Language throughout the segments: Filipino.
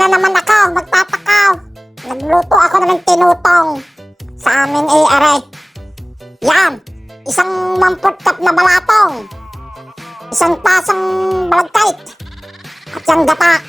na naman ako, magpapakaw. Nagluto ako ng tinutong. Sa amin ay aray. Yan, isang mampot cup na balatong. Isang tasang balagkait. At yung gata.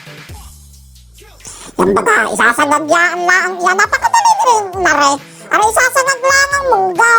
Yan baga, isasagad yan lang. Yan, napakadali rin na re. Aray, isasagad lang ang munggo.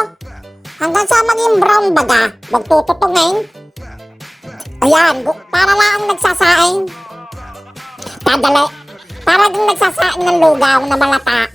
Hanggang sa maging brown baga, magtututungin. Ayan, para lang ang nagsasaing. Kadali. Para din nagsasaing ng lugaw na malata.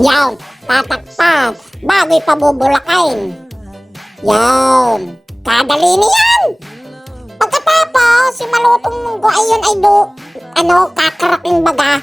Yan, tatakpan. Bago ipabubulakain. Yan. Kadali niyan. Pagkatapos, yung malutong munggo, ayun ay do, ano, kakaraking baga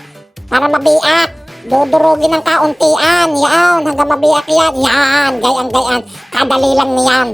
para mabiak. Dudurugin ng kauntian. Yan, hanggang mabiak yan. Yan, gayan, gayan. Kadali lang niyan.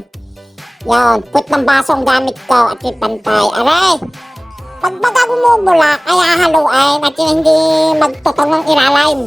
Yan, put ng baso ang gamit ko at ipantay. Aray! Pag baga kaya haluin at yung hindi magtutong ng ilalim.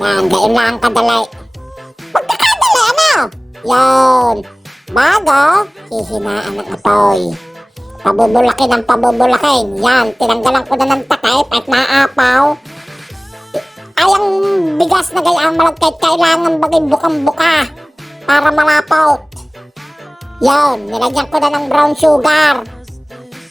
Yan, gayon lang ang kadalay. Pagkakadali, ano? Yan. Bago, hihinaan ng apoy. Pabubulakin ng pabubulakin. Yan, tinanggalan ko na ng takip at naapaw. Ay, ang bigas na gayaan malagkit kailangan bagay bukang-buka para malapot. Yan, nilagyan ko na ng brown sugar.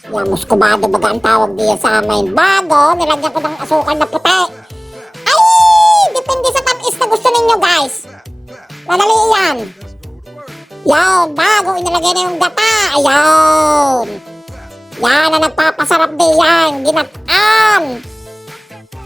Yan, muscovado baga ang tawag diyan sa amin. Bago, nilagyan ko ng asukal na puti. Ay, depende sa tamis na gusto ninyo guys. Madali yan. Yan, bago inilagay na yung gata. Ayan. Yan ang nagpapasarap din yan. Ginataan.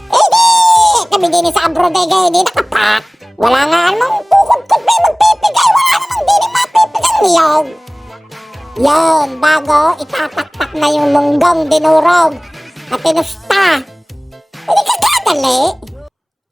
Eh di, kami din sa abroad ay gaya di nakapak. Wala nga namang kukod-kod may magpipigay. Wala namang din mapipigay niyog. Yon, bago itataktak na yung munggong dinurog at tinusta. Hindi ka kadali.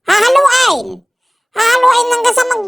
Hahaluin. Hahaluin hanggang sa mag...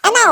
Ano?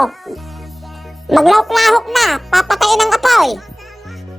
Maglahok-lahok na. Papatayin ng apoy.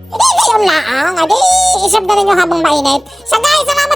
Hindi gayon laang. Adi, isip na ninyo habang mainit. Sa guys, salamat